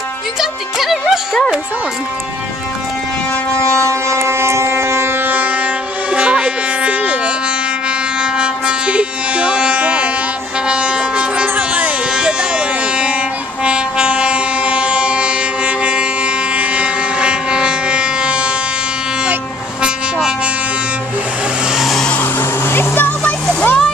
on. You got the camera. Go, it's on.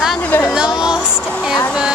And the last ever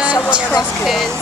truckers.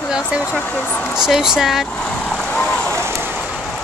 The last ever truckers. So sad.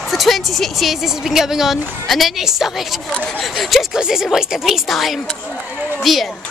For 26 years this has been going on, and then they stop it! Just because is a waste of police time! The end.